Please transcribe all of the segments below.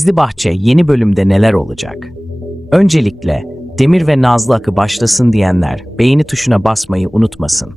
Gizli Bahçe yeni bölümde neler olacak? Öncelikle Demir ve Nazlı Akı başlasın diyenler beğeni tuşuna basmayı unutmasın.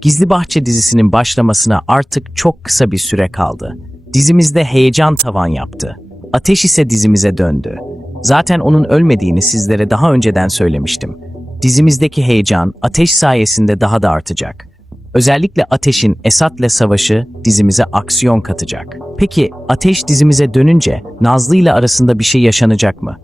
Gizli Bahçe dizisinin başlamasına artık çok kısa bir süre kaldı. Dizimizde heyecan tavan yaptı. Ateş ise dizimize döndü. Zaten onun ölmediğini sizlere daha önceden söylemiştim. Dizimizdeki heyecan Ateş sayesinde daha da artacak. Özellikle Ateş'in Esat'le savaşı dizimize aksiyon katacak. Peki Ateş dizimize dönünce Nazlı ile arasında bir şey yaşanacak mı?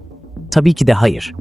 Tabii ki de hayır.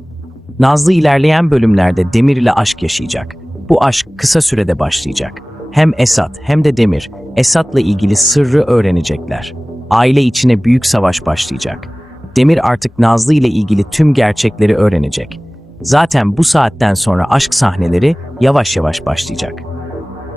Nazlı ilerleyen bölümlerde Demir ile aşk yaşayacak. Bu aşk kısa sürede başlayacak. Hem Esat hem de Demir Esat'la ilgili sırrı öğrenecekler. Aile içine büyük savaş başlayacak. Demir artık Nazlı ile ilgili tüm gerçekleri öğrenecek. Zaten bu saatten sonra aşk sahneleri yavaş yavaş başlayacak.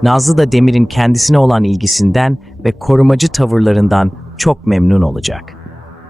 Nazlı da Demir'in kendisine olan ilgisinden ve korumacı tavırlarından çok memnun olacak.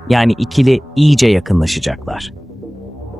Yani ikili iyice yakınlaşacaklar.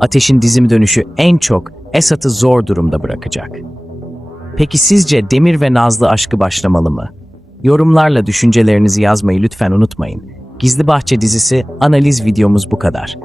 Ateş'in dizim dönüşü en çok Esat'ı zor durumda bırakacak. Peki sizce Demir ve Nazlı aşkı başlamalı mı? Yorumlarla düşüncelerinizi yazmayı lütfen unutmayın. Gizli Bahçe dizisi analiz videomuz bu kadar.